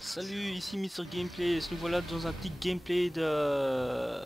Salut, ici Mr Gameplay, nous voilà dans un petit gameplay de... euh,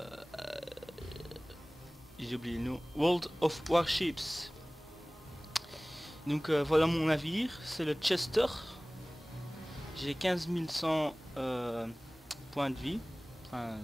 J'ai oublié le nom. World of Warships. Donc euh, voilà mon navire, c'est le Chester. J'ai 15 100 euh, points de vie, enfin,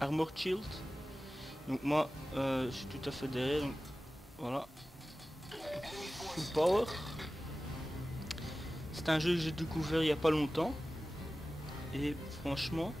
Armor Shield. Donc moi, euh, je suis tout à fait derrière, donc voilà. Full Power. C'est un jeu que j'ai découvert il n'y a pas longtemps. Et franchement,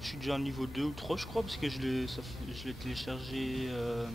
je suis déjà au niveau 2 ou 3 je crois parce que je l'ai téléchargé euh,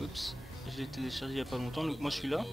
Oups, je l'ai téléchargé il y a pas longtemps donc moi je suis là.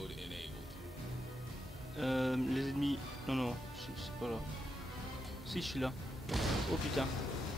Euh, les ennemis. Non non, je c'est pas là. Si je suis là. Oh putain.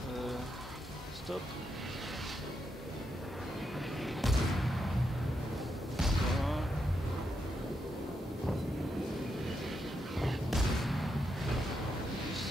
Euh, stop.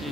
De...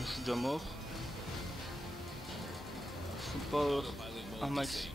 Je suis mort. Full power. Un max.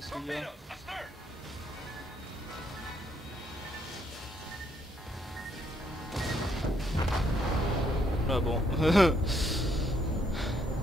Gars. Ah bon.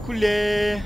Coulé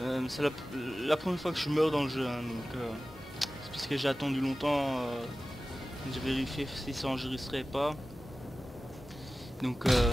Euh, c'est la, la première fois que je meurs dans le jeu, hein, donc euh, c'est parce que j'ai attendu longtemps. euh, j'ai vérifié si ça enregistrait pas. Donc euh,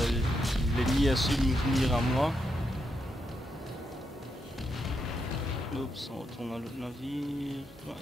l'ennemi a su venir à moi. Oups, on retourne à l'autre navire. Ouais.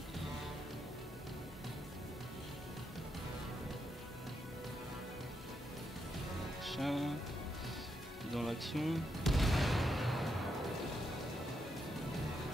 Dans l'action.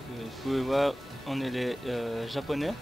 Euh, Vous pouvez voir, on est les euh, japonais,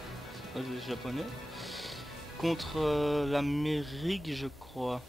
contre euh, l'Amérique, je crois.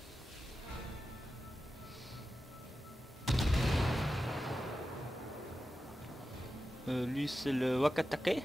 Euh, lui, c'est le Wakatake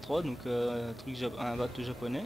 3, donc euh, un, bateau japonais.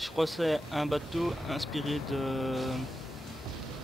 Je crois que c'est un bateau inspiré de,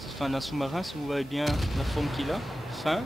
enfin, d'un sous-marin, si vous voyez bien la forme qu'il a, fin,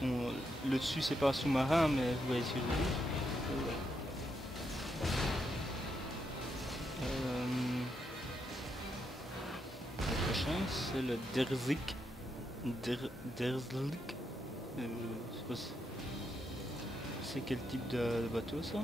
le dessus c'est pas un sous-marin mais vous voyez ce que je veux dire. C'est le Derzik. Der, Derzlik. Euh, C'est quel type de, bateau ça?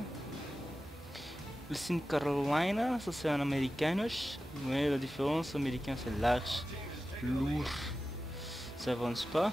Le Sin Carolina, ça c'est un américain. Mais la différence, américain c'est large, lourd, ça avance pas.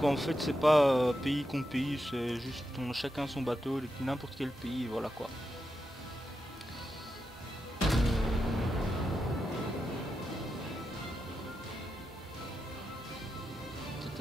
Qu'en fait c'est pas euh, pays contre pays, c'est juste chacun son bateau, n'importe quel pays, voilà quoi.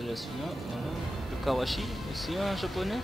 Le Kawashi, aussi un japonais.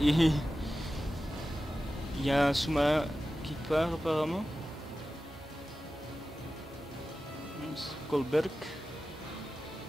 Il y a un sous-marin qui part apparemment. Kolberg.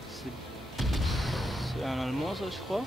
C'est un allemand ça je crois.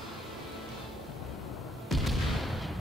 Je sais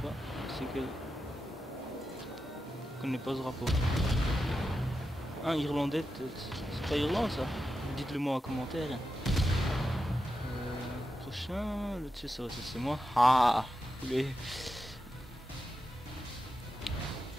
pas. C'est que. Connais pas ce rapport. Un irlandais. C'est pas irlandais ça. Dites-le moi en commentaire. Euh, prochain, le dessus ça c'est moi. Ah, voulez.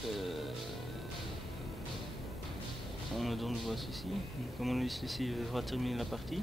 Euh, on donne voit ceci. Comme on dit ceci va terminer la partie.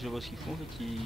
Je vois ce qu'ils font en fait. Ils...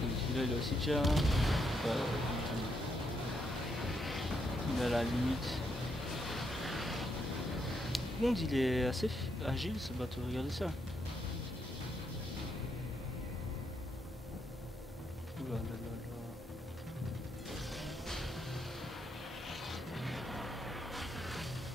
Celui-là il est aussi déjà. Euh, la limite. Bon, il est assez agile ce bateau, regardez ça.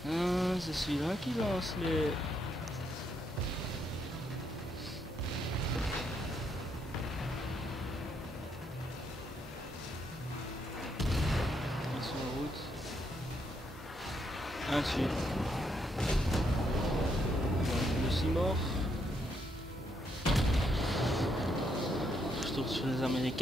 Ah, c'est celui-là qui lance les...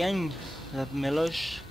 la méloche.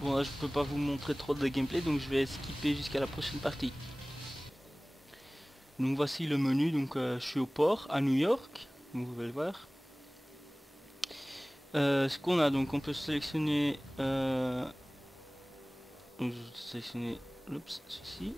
Bon là je peux pas vous montrer trop de gameplay donc je vais skipper jusqu'à la prochaine partie. Donc voici le menu, donc euh, je suis au port à New York, donc vous pouvez le voir. Euh, ce qu'on a donc on peut sélectionner euh, sélectionner oups, ceci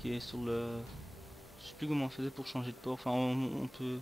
qui est sur le je sais plus comment on faisait pour changer de port. Enfin on, peut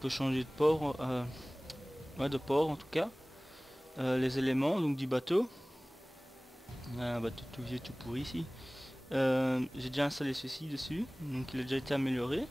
peut changer de port euh, ouais, de port en tout cas. Euh, les éléments donc du bateau. Un bateau tout vieux tout pourri ici. J'ai déjà installé ceci dessus donc il a déjà été amélioré.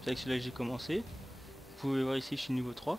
C'est avec celui-là que j'ai commencé. Vous pouvez voir ici je suis niveau 3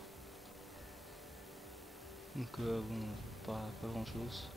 donc euh, bon pas, pas grand chose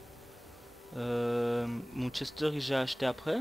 mon Chester que j'ai acheté après.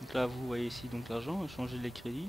Donc là vous voyez ici donc l'argent changer les crédits.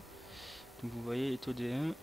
Donc vous voyez taux D1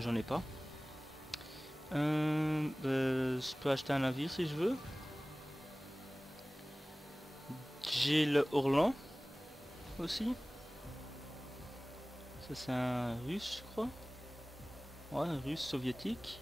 j'en ai pas. Euh, je peux acheter un navire si je veux. J'ai le Orlan aussi. Ça c'est un russe je crois. Ouais un russe soviétique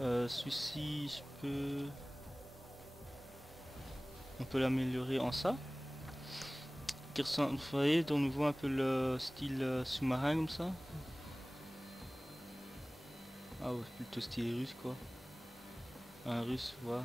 euh, celui-ci je peux on peut l'améliorer en ça. Qui ressemble, vous voyez on voit un peu le style euh, sous-marin comme ça. Ah ouais plutôt style russe quoi. Un russe voilà.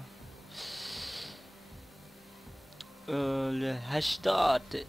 Euh, le hashtag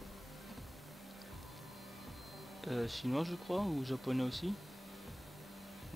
euh, chinois je crois ou japonais aussi.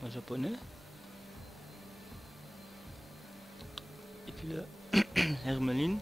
Ouais, japonais Hermeline.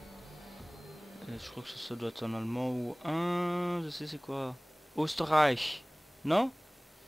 Euh, je crois que ça, doit être en allemand ou un je sais c'est quoi? Österreich. Non?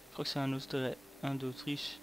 Je crois que c'est un Österreich un d'Autriche.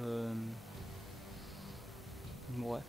Euh... ouais.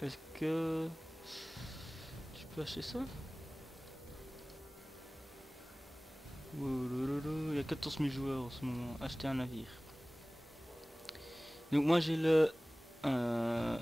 Est-ce que tu peux acheter ça? Il y a 14 000 joueurs en ce moment. Acheter un navire. Donc moi j'ai le... euh,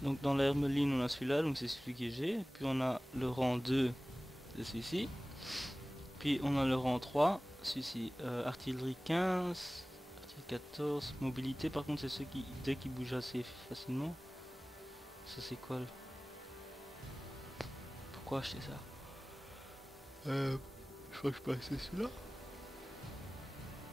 donc dans l'Hermeline on a celui-là, donc c'est celui que j'ai. Puis on a le rang 2 de celui-ci. Puis on a le rang 3, celui-ci. Euh, artillerie 15, artillerie 14. Mobilité par contre c'est ceux qui, dès qui bougent assez facilement. Ça c'est quoi le- Pourquoi acheter ça? Euh, Je crois que je peux acheter celui-là.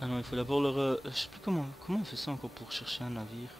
Ah non, il faut d'abord le... re- Je sais plus comment... Comment on fait ça encore pour chercher un navire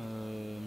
euh...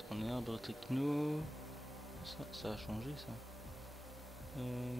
Attendez, arbre techno... Ça, ça a changé ça. Euh...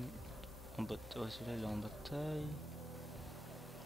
En bataille... Ouais, celui-là il est en bataille.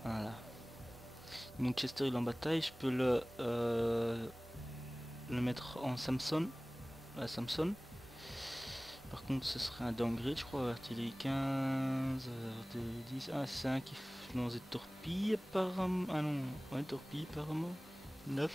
Voilà. Mon Chester il est en bataille, je peux le... euh, le mettre en Samson. La Samson. Par contre ce serait un downgrade je crois, artillerie 15, euh, artillerie 10, ah c'est un qui f- non c'est torpille apparemment, ah non, ouais torpille apparemment, 9.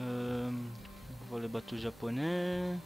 Euh, on voit les bateaux japonais.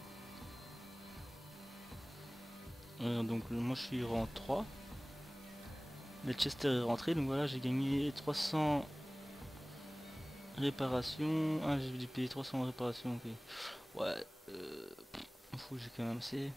Euh, donc moi je suis rang 3. Le Chester est rentré donc voilà j'ai gagné 300 réparations. Ah j'ai dû payer 300 réparations ok. Ouais euh, faut que j'ai quand même assez.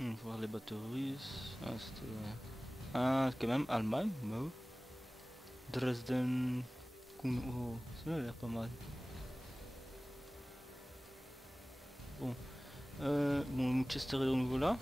On va voir les bateaux russes. Ah c'était... Ah quand même Allemagne, Mo. Dresden. Kuhn- Oh, ça a l'air pas mal. Bon. Euh, bon, Chester est de nouveau là.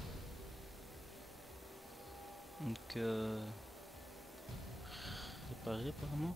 Donc, euh, réparé apparemment.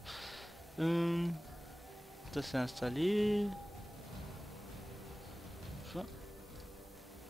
Euh, ça s'est installé.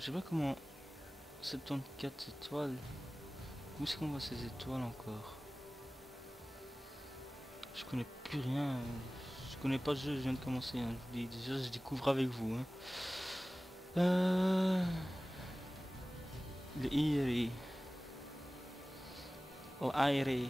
Je sais pas comment 74 étoiles. Où est-ce qu'on voit ces étoiles encore? Je connais plus rien. Je connais pas le jeu, je viens de commencer. Hein. Je déjà, je découvre avec vous. Hein. Euh... Le. Oh, IRI.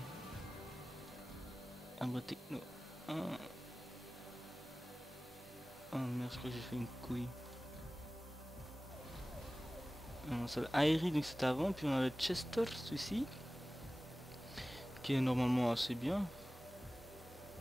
Arbre techno. Ah. Oh merde, je crois que j'ai fait une couille. On a le donc c'est avant, puis on a le Chester, celui-ci, qui est normalement assez bien.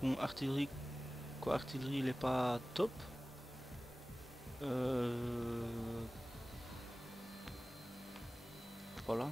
Bon, artillerie, quoi, artillerie, il est pas top. Euh... Voilà.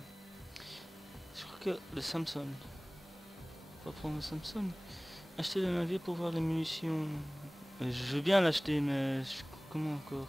Je crois que le Samsung. On va prendre le Samsung. Acheter le navire pour voir les munitions. Je veux bien l'acheter, mais comment encore?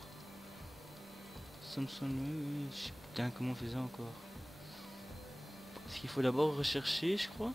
Samsung, oui, oui. Putain, comment on faisait encore Parce qu'il faut d'abord rechercher, je crois.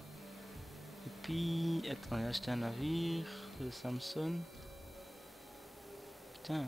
Et puis, attends, acheter un navire, le Samsung. Putain.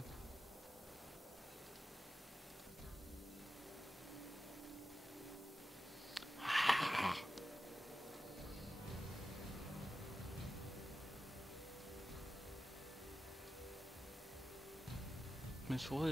Je crois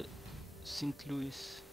Saint Louis.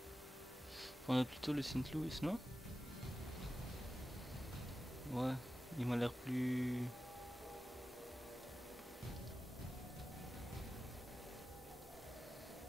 On a plutôt le Saint Louis, non? Ouais, il m'a l'air plus...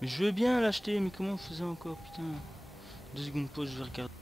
Mais je veux bien l'acheter, mais comment on faisait encore, putain? Deux secondes pause, je vais regarder.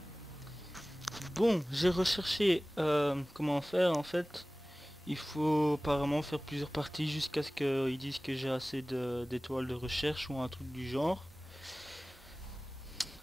Bon, j'ai recherché euh, comment faire en fait. Il faut apparemment faire plusieurs parties jusqu'à ce qu'ils disent que j'ai assez d'étoiles de, recherche ou un truc du genre.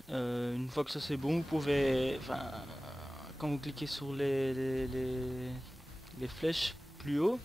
Euh, une fois que ça c'est bon, vous pouvez, enfin, quand vous cliquez sur les, les, les, flèches plus haut,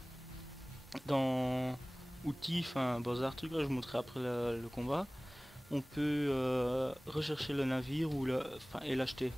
dans outils, enfin bazar truc, là, je vous montrerai après le, combat, on peut euh, rechercher le navire ou le, et l'acheter.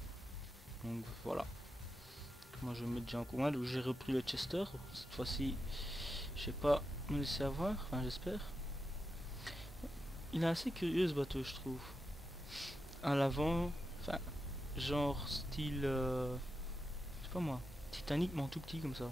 Donc voilà. Moi je vais mettre déjà en combat, donc j'ai repris le Chester. Cette fois-ci, je sais pas me laisser avoir, enfin j'espère. Il est assez curieux ce bateau, je trouve à l'avant, enfin, genre style, euh, je sais pas moi, Titanic mais en tout petit comme ça.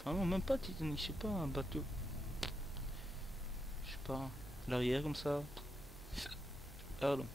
Enfin non, même pas Titanic, je sais pas, un bateau. Je sais pas, l'arrière comme ça. Pardon.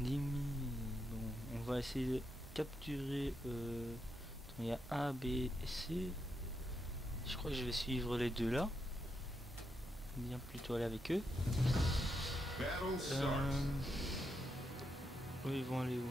Bon, on va essayer de capturer. Euh, il y a A, B et C. Je crois que je vais suivre les deux là bien plutôt aller avec eux. Euh... ils vont aller où?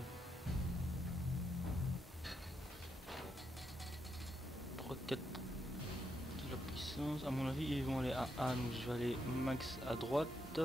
3, 4 de la puissance. À mon avis, ils vont aller à A, donc je vais aller max à droite,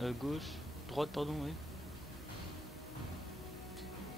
à gauche, droite, pardon, oui.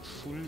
Full.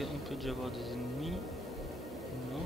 On peut déjà avoir des ennemis? Non.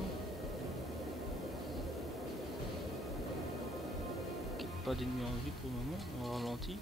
pas d'ennemis en vue pour le moment, on ralentit.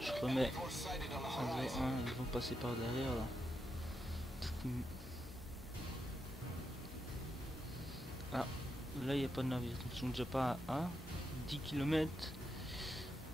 Je remets ils vont passer par derrière là. Ah, là il n'y a pas de navire, donc ils sont déjà pas à 10 km.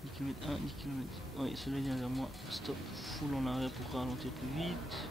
10 km 1, 10 km. Oui, celui-là vient vers moi. Stop, full en arrière pour ralentir plus vite.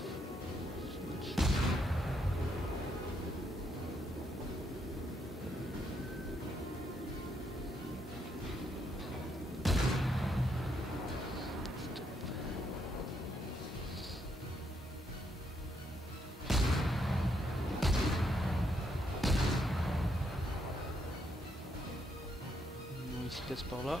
Il se casse par là.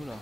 Oula.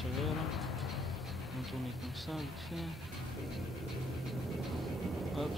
Là. On va tourner comme ça, vite fait. Hop.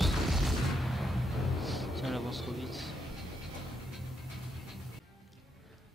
Tiens, elle avance trop vite.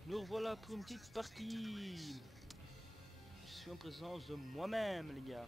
Nous revoilà pour une petite partie. Je suis en présence de moi-même, les gars.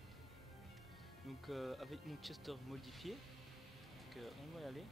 Donc, euh, avec mon Chester modifié. Donc, euh, on va y aller.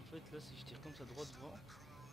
En fait, là, si je tire comme ça droit devant,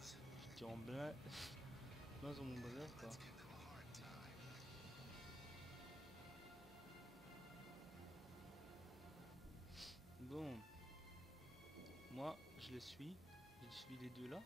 je tire en plein sur mon bazar, quoi. Moi, je les suis. Je suis les deux là.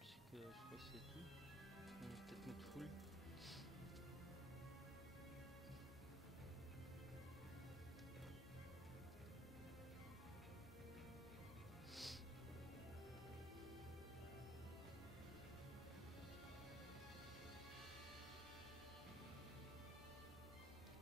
Puisque je crois que c'est tout. On va peut-être mettre full.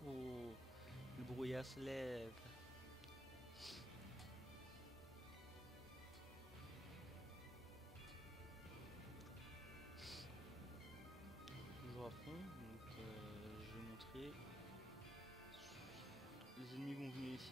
Oh, le brouillard se lève.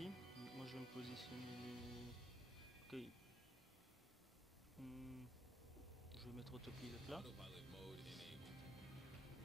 Moi je vais me positionner. Ok. Hmm, Je vais mettre là. Autopilot.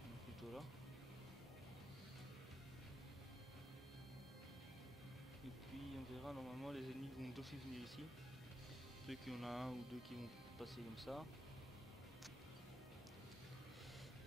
Donc, plutôt là. Et puis on verra normalement les ennemis vont d'office venir ici. Ceux qui en a un ou deux qui vont passer comme ça.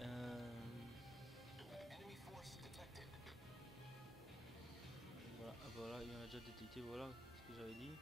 Euh, voilà, il y en a déjà détecté, voilà ce que j'avais dit.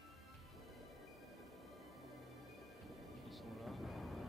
Ils sont là.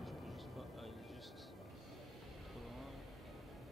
Je peux juste pas. Ah, est juste trop loin.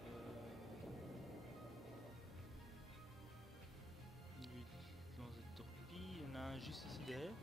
Euh, lance torpilles. Il y en a un juste ici derrière.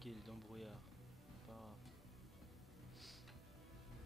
Ok, dans le brouillard. Pas grave.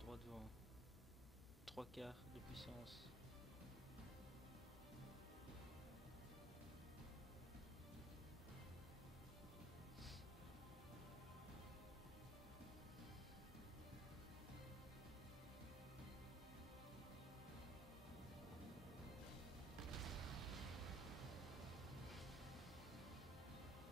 Droit devant. Trois quarts de puissance.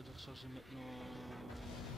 Putain, pourquoi ça doit recharger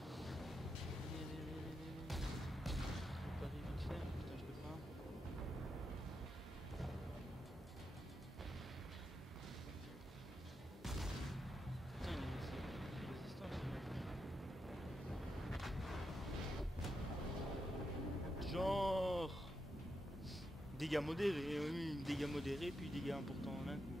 Dégâts modérés, oui, dégâts modérés, puis dégâts importants en un coup.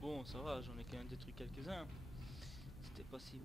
Bon, ça va, j'en ai quand même détruit quelques-uns. C'était pas si,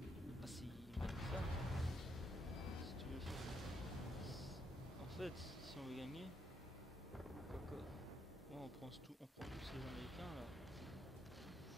pas si mal que ça. Faire. En fait, si on veut gagner, ouais, on prend tout, on prend tous les Américains là,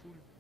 full.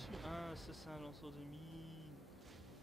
Dessus, ah, ça c'est un lanceur de mine.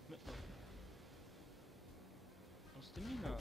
Mais oh. On s'était mis là.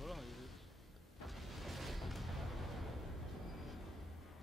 Voilà, il est-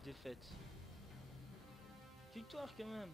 Défaite. Victoire quand même.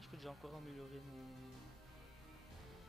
Je peux déjà encore améliorer mon,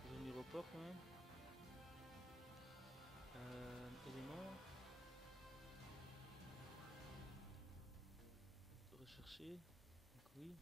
mon aéroport quand même. Euh, éléments. Rechercher. Oui.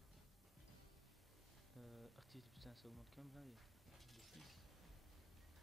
Euh, putain ça augmente quand même là.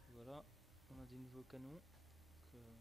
Voilà. On a des nouveaux canons. Donc, euh,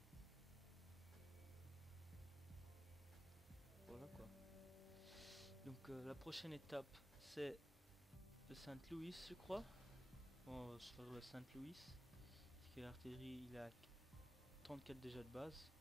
Voilà quoi. Donc euh, la prochaine étape c'est le Saint-Louis je crois. On va se faire le Saint-Louis. Parce que l'artillerie il a 34 déjà de base.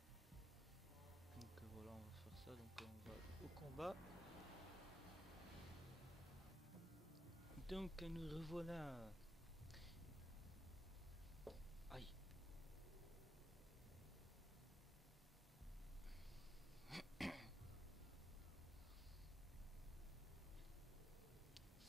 Donc euh, voilà on va faire ça. Donc euh, on va au combat. Donc euh, nous revoilà. Aïe.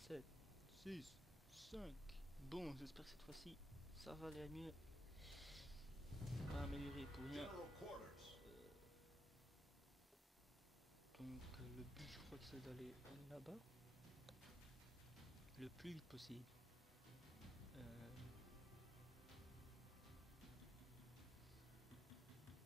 Sept, six, cinq. Bon, j'espère que cette fois-ci, ça va aller mieux. Pas améliorer pour rien. Quarters. Donc euh, le but, je crois que c'est d'aller là-bas. Le plus vite possible. Euh,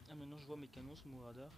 Ah maintenant je vois mes canons sur mon radar.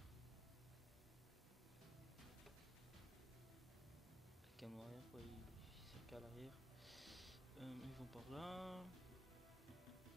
Le canon arrière, quoi, il, il cirque à l'arrière. Euh, ils vont par là.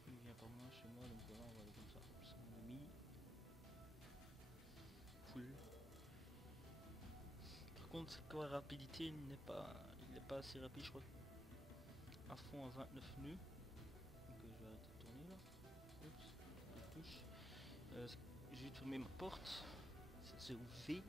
Il vient par moi, chez moi, donc voilà, on va aller contre, quand la rapidité il n'est pas, il n'est pas assez rapide, je crois. À fond à 29 nœuds. Euh, je vais arrêter de tourner là. Euh, vais fermer ma porte. Ça s'est ouvert.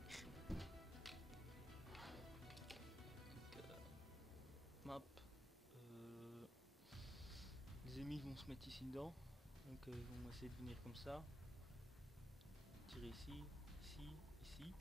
Euh, map. Les ennemis vont se mettre ici dedans. Donc ils vont essayer de venir comme ça. Tirer ici, ici, ici.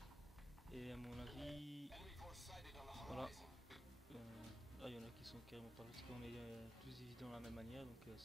Et à mon avis, Voilà. euh, ah, il y en a qui sont carrément pas là, parce qu'on est euh, tous divisés de la même manière, donc euh,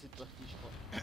cette partie je crois.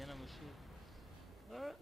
Ah.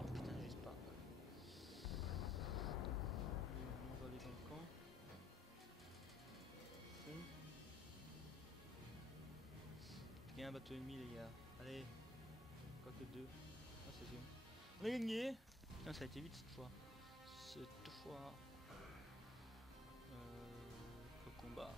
Oh, Putain, juste pas. On va aller dans le camp. Il y a un bateau ennemi les gars. Allez. Quoi que deux. Ah c'est bien. On a gagné Putain ça a été vite cette fois. Fois. Euh, le combat.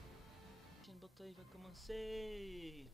Une bataille va commencer?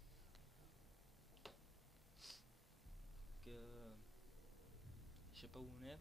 Je sais pas où on est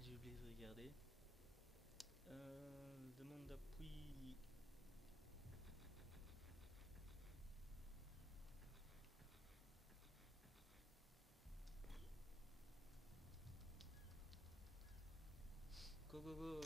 j'ai oublié de regarder euh, demande d'appui go go go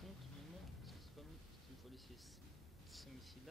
contre finalement est-ce que c'est pas mieux qu'il faut laisser ce- ce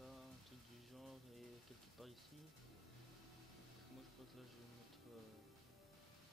un truc du genre et quelque part ici. Moi je crois que là je vais me mettre euh,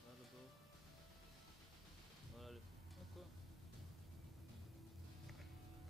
là d'abord. Voilà le... Ah quoi?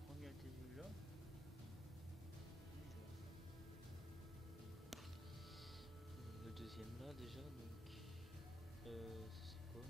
Premier atterri là. Le deuxième là déjà donc euh, c'est quoi?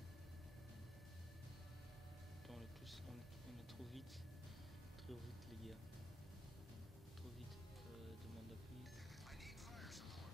On est tous on est, on est trop vite trop vite les gars trop vite euh, demande d'appui I need fire support.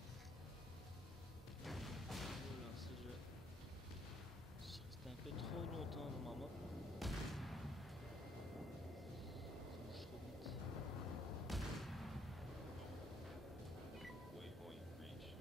voilà c'est je je suis resté un peu trop longtemps dans ma map ça bouge trop vite Waypoint reached.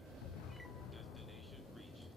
Destination reached.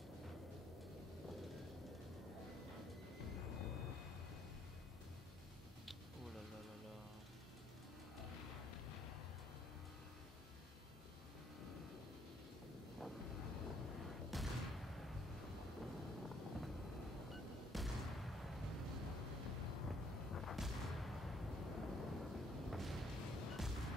oh là là là là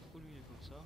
Pourquoi lui il est comme ça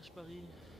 Juste derrière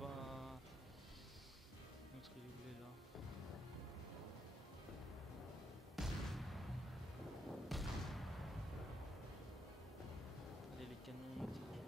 Notre il là. Les canons. d'artillerie.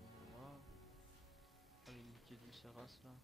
Voilà. Allez, niquer du là.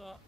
Voilà.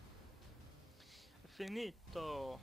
Finito.